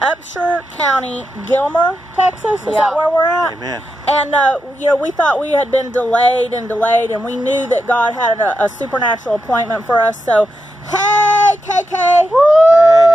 Upshur County, Gilmer, Texas. Is Yeah. that where we're at? Amen. And uh, you know, we thought we had been delayed and delayed, and we knew that God had a, a supernatural appointment for us. So, hey, KK, woo!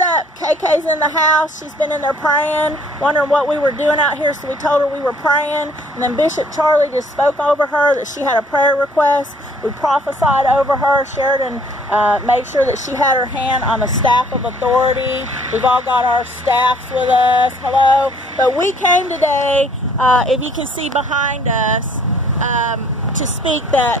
KK's in the house. She's been in there praying, wondering what we were doing out here. So we told her we were praying, and then Bishop Charlie just spoke over her that she had a prayer request. We prophesied over her. Sheridan uh, made sure that she had her hand on the staff of authority. We've all got our staffs with us. Hello, but we came today. Uh, if you can see behind us, um, to speak that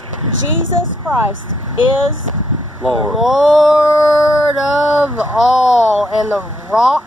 Jesus Christ is Lord. Lord and the rock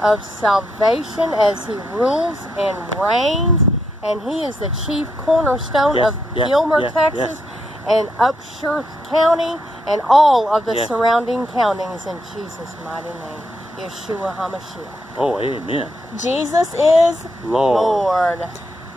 of salvation as he rules and reigns. And he is the chief cornerstone Yes, of yeah, Gilmer, yeah, Texas, and Upshur County and all of the Yes. surrounding counties in Jesus' mighty name. Yeshua HaMashiach. Oh, amen. Jesus is Lord. Lord.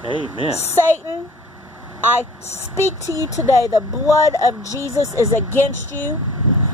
Amen. Satan, I speak to you today. The blood of Jesus is against you.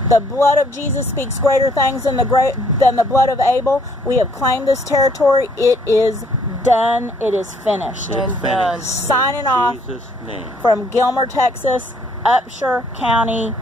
The blood of Jesus speaks greater things than the great than the blood of Abel. We have claimed this territory. It is done. It is finished. It's finished. Signing In off. Name. From Gilmer, Texas, Upshur County.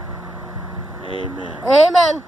Amen. Amen.